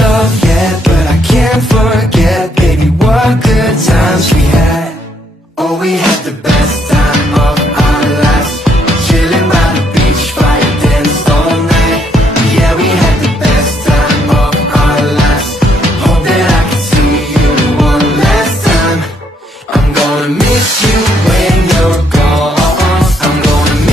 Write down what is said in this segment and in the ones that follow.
love yet, but I can't forget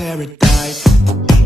paradise.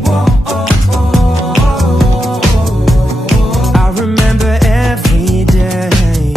Whoa, oh, oh, oh, I remember every day.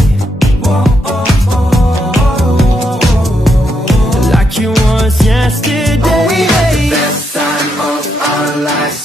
Like you was yesterday. Oh, we had the best time of our lives.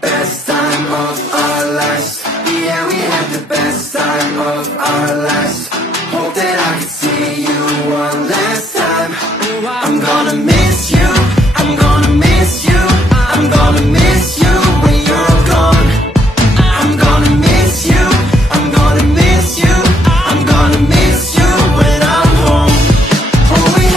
Best time of our lives. Yeah, we had the best time of